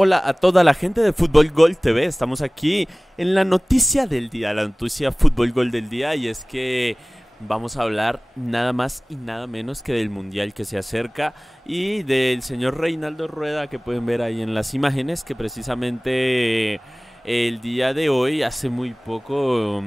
Hola a toda la gente de Fútbol Gol TV. Estamos aquí en la noticia del día, la noticia Fútbol Gol del día. Y es que vamos a hablar nada más y nada menos que del Mundial que se acerca y del señor Reinaldo Rueda que pueden ver ahí en las imágenes, que precisamente el día de hoy, hace muy poco,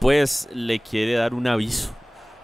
pues le quiere dar un aviso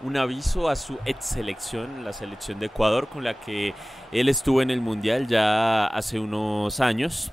un aviso a su ex selección, la selección de Ecuador, con la que él estuvo en el Mundial ya hace unos años.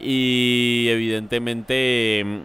Y evidentemente mm,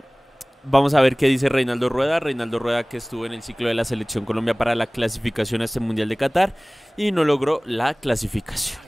vamos a ver qué dice Reinaldo Rueda. Reinaldo Rueda que estuvo en el ciclo de la selección Colombia para la clasificación a este Mundial de Qatar y no logró la clasificación.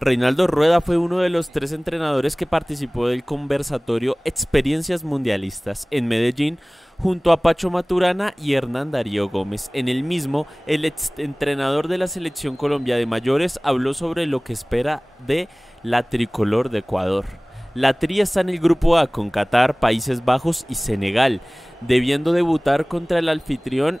Reinaldo Rueda fue uno de los tres entrenadores que participó del conversatorio Experiencias Mundialistas en Medellín junto a Pacho Maturana y Hernán Darío Gómez. En el mismo, el ex entrenador de la selección Colombia de mayores habló sobre lo que espera de la tricolor de Ecuador. La Tri está en el grupo A con Qatar, Países Bajos y Senegal, debiendo debutar contra el anfitrión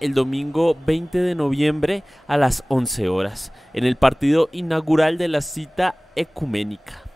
el domingo 20 de noviembre a las 11 horas, en el partido inaugural de la cita ecuménica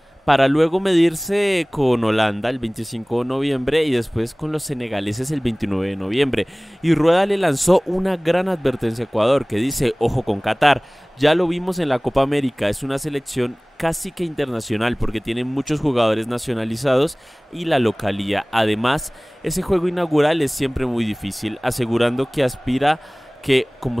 para luego medirse con Holanda el 25 de noviembre y después con los senegaleses el 29 de noviembre. Y Rueda le lanzó una gran advertencia a Ecuador que dice, ojo con Qatar, ya lo vimos en la Copa América, es una selección casi que internacional porque tiene muchos jugadores nacionalizados y la localía. Además, ese juego inaugural es siempre muy difícil, asegurando que aspira que como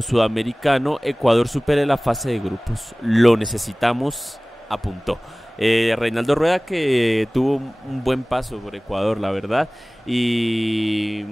sudamericano Ecuador supere la fase de grupos. Lo necesitamos, apuntó. Eh, Reinaldo Rueda que tuvo un buen paso por Ecuador, la verdad, y,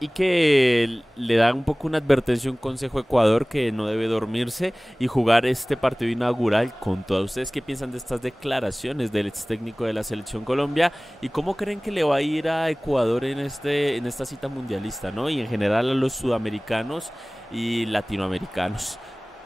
y que le da un poco una advertencia, un consejo Ecuador que no debe dormirse y jugar este partido inaugural con todos. ¿Ustedes qué piensan de estas declaraciones del ex técnico de la Selección Colombia y cómo creen que le va a ir a Ecuador en, este, en esta cita mundialista, ¿no? Y en general a los sudamericanos y latinoamericanos.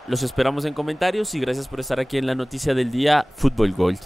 Los esperamos en comentarios y gracias por estar aquí en la noticia del día Fútbol Gold.